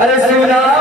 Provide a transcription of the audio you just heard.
अरे सुना